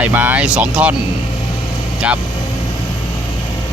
ได้ไม้สองท่อนกับ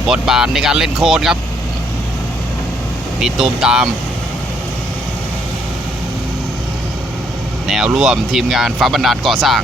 บทบาทในการเล่นโคนครับปีตูมตาม แนวร่วมทีมงานฟ้าบรรดาก่อสร้าง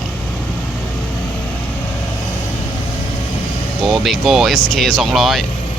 โกเบโก้ SK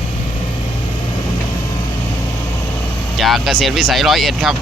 200 จากเกษตรวิสัยร้อยเอ็ดครับ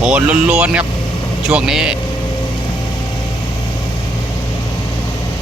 โคนล้วนๆครับ ช่วงนี้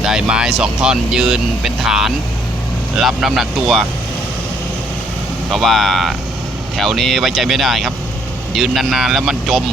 ได้ไม้สองท่อนยืนเป็นฐาน รับน้ำหนักตัว เพราะว่าแถวนี้ไว้ใจไม่ได้ครับ ยืนนานๆแล้วมันจม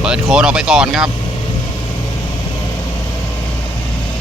เปิดโคนออกไปก่อนครับ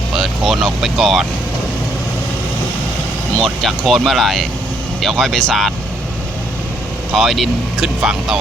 เปิดโคนออกไปก่อน หมดจากโคนเมื่อไหร่ เดี๋ยวค่อยไปสาดทอยดินขึ้นฝั่งต่อ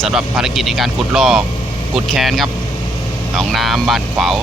สำหรับภารกิจในการขุดลอกกุดแคนครับหนองน้ำบ้านขวาว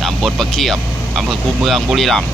ตำบลประเคียบอำเภอคูเมืองบุรีรัมย์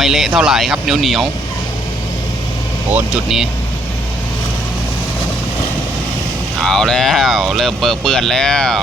ไม่เละเท่าไหร่ครับเหนียวเหนียวโคนจุดนี้ เอาแล้ว เริ่มเปิดเปื้อนแล้ว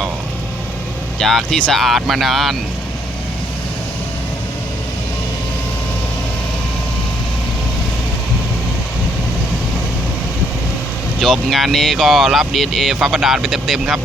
จากที่สะอาดมานานจบงานนี้ก็รับ DNA ฟ้าประดานไปเต็ม ๆ ครับ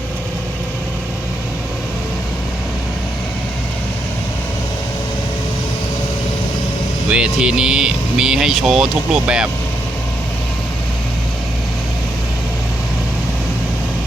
เวทีนี้มีให้โชว์ทุกรูปแบบ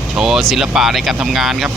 โชว์ศิลปะในการทำงานครับ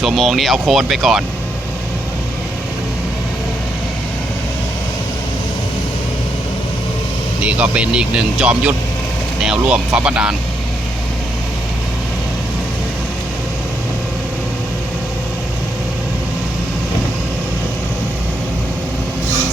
ชั่วโมงนี้เอาโคนไปก่อน นี่ก็เป็นอีกหนึ่งจอมยุทธแนวร่วมฟ้าประดาน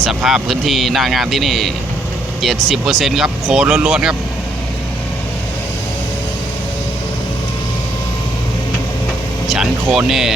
สภาพพื้นที่หน้างานที่นี่70%ครับ โคลนล้วนครับ ชั้นโคนเนี่ย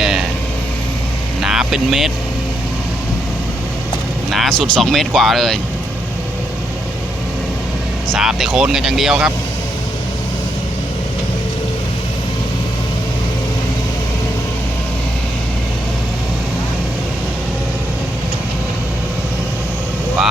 หนาเป็นเมตร หนาสุด2เมตรกว่าเลย สาดแต่โคนกันอย่างเดียวครับ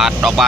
ดออกไป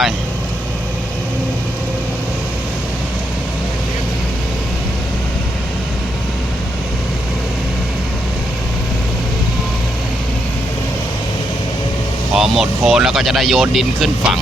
พอหมดโคนแล้วก็จะได้โยนดินขึ้นฝั่ง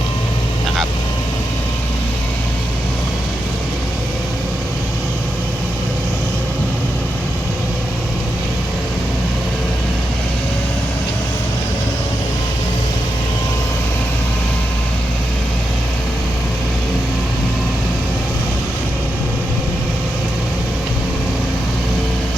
นะครับ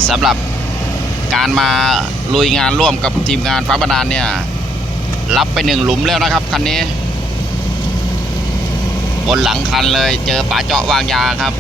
สำหรับการมาลุยงานร่วมกับทีมงานฟ้าบาดาลเนี่ยรับไปหนึ่งหลุมแล้วนะครับคันนี้ บนหลังคันเลย เจอป่าเจาะวางยาครับ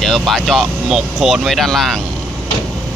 เจอป่าเจาะหมกโคนไว้ด้านล่าง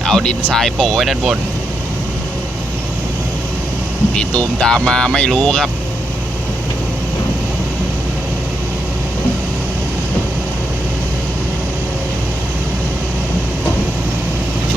เอาดินทรายโปะไว้ด้านบนพี่ตูมตามมาไม่รู้ครับ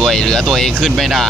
ช่วยเหลือตัวเองขึ้นไม่ได้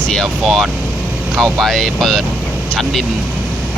เสียฟอร์ดเข้าไปเปิดชั้นดิน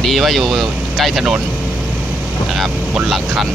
ดีว่าอยู่ใกล้ถนนนะครับบนหลังคัน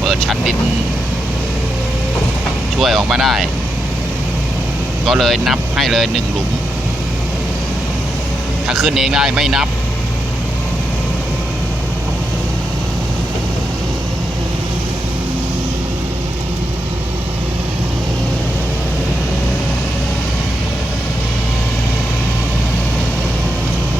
เปิดชั้นดิน ช่วยออกมาได้ ก็เลยนับให้เลยหนึ่งหลุม ถ้าขึ้นเองได้ไม่นับ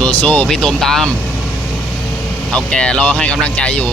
สู้ๆพี่ตูมตามเท่าแก่รอให้กำลังใจอยู่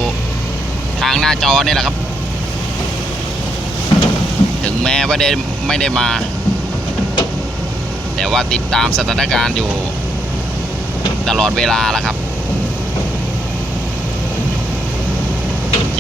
ทางหน้าจอนี่แหละครับ ถึงแม้ว่าได้ไม่ได้มา แต่ว่าติดตามสถานการณ์อยู่ตลอดเวลาแล้วครับ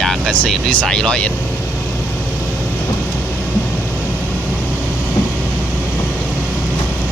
จากเกษตรวิสัยร้อยเอ็ด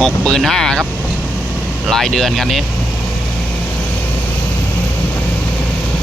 หกปืนห้าครับ รายเดือนคันนี้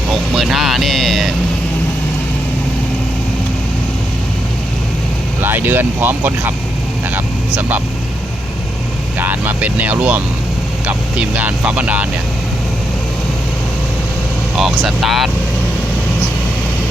หกหมื่นห้านี่ รายเดือนพร้อมคนขับนะครับสำหรับการมาเป็นแนวร่วมกับทีมงานฟ้าบันดาลเนี่ย ออกสตาร์ท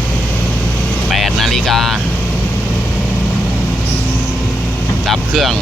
8นาฬิกา ดับเครื่อง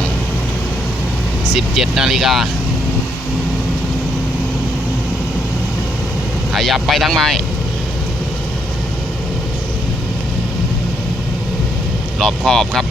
17นาฬิกา ขยับไปทางไม้รอบคอบครับ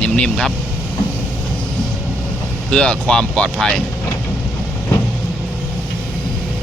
นิ่มๆครับ เพื่อความปลอดภัย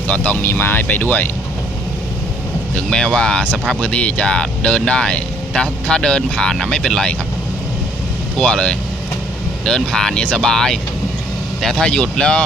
ก็ต้องมีไม้ไปด้วย ถึงแม้ว่าสภาพพื้นที่จะเดินได้แต่ถ้าเดินผ่านนะไม่เป็นไรครับ ทั่วเลย เดินผ่านเนี่ยสบาย แต่ถ้าหยุดแล้ว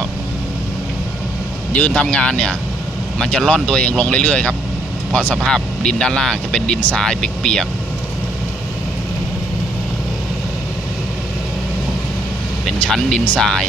ยืนทำงานเนี่ย มันจะล่อนตัวเองลงเรื่อยๆครับ เพราะสภาพดินด้านล่างจะเป็นดินทรายเปียกๆ เป็นชั้นดินทราย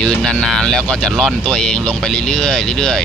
ยืนนานๆแล้วก็จะล่อนตัวเองลงไปเรื่อยๆเรื่อย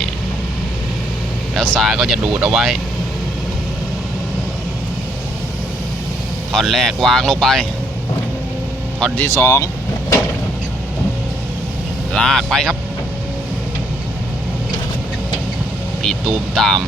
ๆ แล้วทรายก็จะดูดเอาไว้ท่อนแรกวางลงไปท่อนที่สอง ลากไปครับ พี่ตูมตาม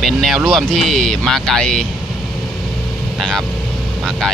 เป็นแนวร่วมที่มาไกลนะครับ มาไกล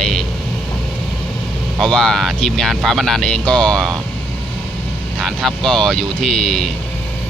เพราะว่าทีมงานฟ้าบรรดาลเองก็ ฐานทัพก็อยู่ที่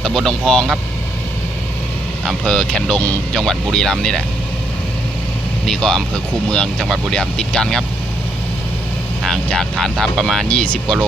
ตำบลดงพองครับอำเภอแคนดงจังหวัดบุรีรัมย์นี่แหละ นี่ก็อำเภอคูเมืองจังหวัดบุรีรัมย์ติดกันครับ ห่างจากฐานทัพประมาณ 20กว่าโล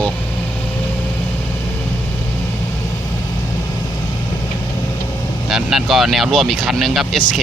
นั่นนั่นก็แนวร่วมอีกคันหนึ่งครับ SK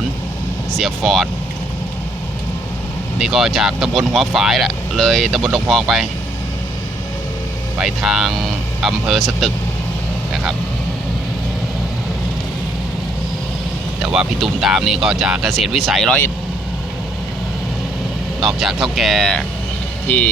140 เสียฟอร์ด นี่ก็จากตำบลหัวฝายแหละ เลยตำบลดงพองไป ไปทางอำเภอสตึก นะครับ แต่ว่าพี่ตุ้มตามนี่ก็จากเกษตรวิสัยร้อยเอ็ดนอกจากเท่าแก่ที่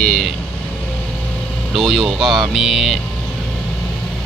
ดูอยู่ก็มี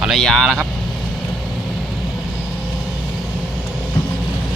ภรรยาแล้วครับ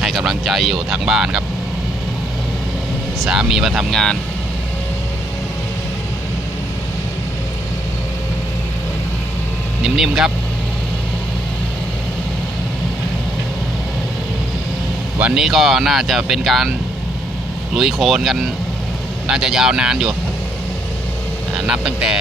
ให้กำลังใจอยู่ทางบ้านครับ สามีมาทำงานนิ่มๆครับ วันนี้ก็น่าจะเป็นการลุยโคลนกัน น่าจะยาวนานอยู่ นับตั้งแต่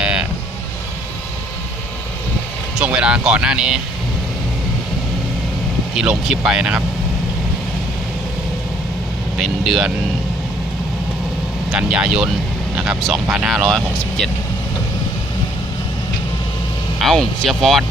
ช่วงเวลาก่อนหน้านี้ ที่ลงคลิปไปนะครับ เป็นเดือนกันยายนนะครับ 2567 เอาเสียฟอร์ด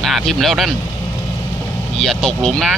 หน้าทิมแล้วนั่นอย่าตกหลุมนะ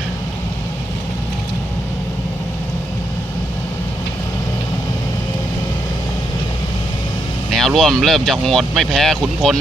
วร่วมเริ่มจะโหดไม่แพ้ขุนพล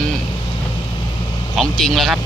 ของจริงแล้วครับ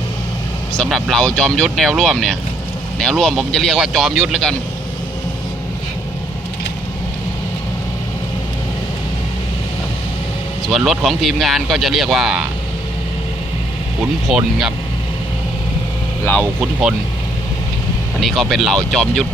สำหรับเราจอมยุทธแนวร่วมเนี่ย แนวร่วมผมจะเรียกว่าจอมยุทธแล้วกัน ส่วนรถของทีมงานก็จะเรียกว่า ขุนพลครับ เหล่าขุนพล อันนี้ก็เป็นเหล่าจอมยุทธ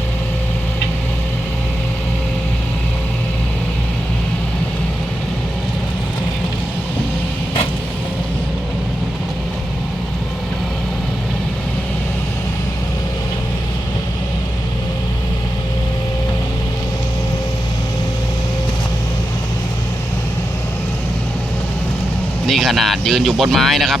ขนาดยืนอยู่บนไม้นะครับ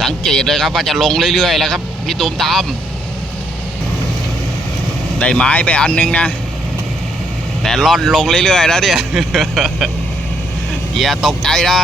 สังเกตเลยครับว่าจะลงเรื่อยๆแล้วครับ พี่ตูมตามได้ไม้ไปอันนึงนะ แต่ล่อนลงเรื่อยๆแล้วเนี่ยอย่าตกใจนะ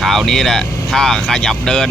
คราวนี้แหละ ถ้าขยับเดิน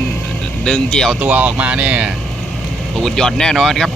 ดึงเกี่ยวตัวออกมาเนี่ยตูดหย่อนแน่นอนครับ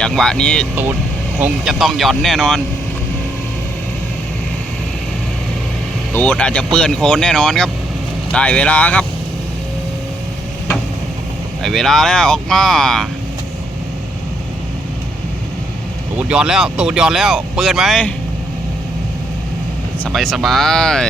จังหวะนี้ตูดคงจะต้องหย่อนแน่นอน ตูดอาจจะเปื้อนโคลนแน่นอนครับได้เวลาครับได้เวลาแล้วออกมาตูดหย่อนแล้วตูดหย่อนแล้วเปื้อนไหมสบายสบาย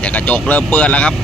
แต่กระจกเริ่มเปื้อนแล้วครับ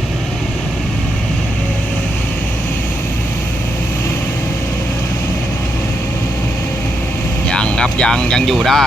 ยังครับยังยังอยู่ได้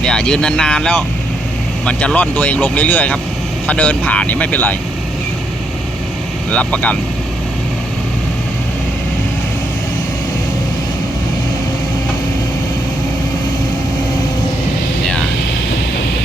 เนี่ยยืนนานๆแล้ว มันจะล่อนตัวเองลงเรื่อยๆครับ ถ้าเดินผ่านนี่ไม่เป็นไร รับประกัน เนี่ย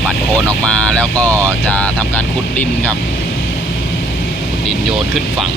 ปัด โคนออกมาแล้วก็จะทำการขุดดินครับ ขุดดินโยนขึ้นฝั่ง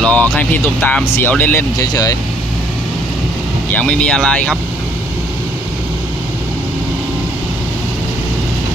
หลอให้พี่ตุ้มตามเสียวเล่น ๆ เฉย ๆ ยังไม่มีอะไรครับ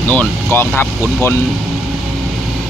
นู่นกองทัพขุนพล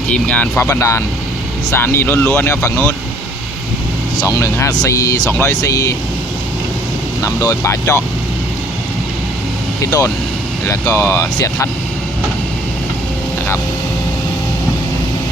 ทีมงานฟ้าบันดาลสารนี่ล้วนๆครับฝั่งนู้นสองหนึ่งห้าสี่สองร้อยสี่นำโดยป่าเจาะพี่ต้นแล้วก็เสียทัศน์นะครับ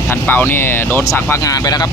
ท่านเปาเนี่ยโดนสั่งพักงานไปแล้วครับ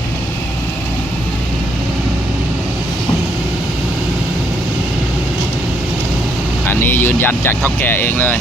อันนี้ยืนยันจากเท่าแก่เองเลย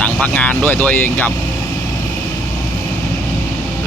สั่งพักงานด้วยตัวเองกับ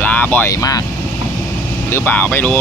ลาบ่อยมาก หรือเปล่าไม่รู้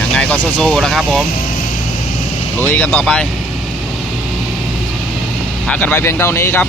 ยังไงก็สู้ๆนะครับผม ลุยกันต่อไปพักกันไปเพียงเท่านี้ครับ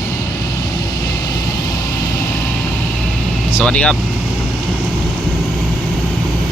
สวัสดีครับ